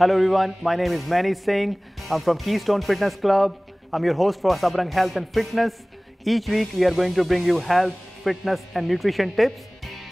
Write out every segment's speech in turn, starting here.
Hello everyone, my name is Manny Singh. I'm from Keystone Fitness Club. I'm your host for Sabrang Health and Fitness. Each week we are going to bring you health, fitness and nutrition tips.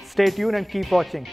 Stay tuned and keep watching.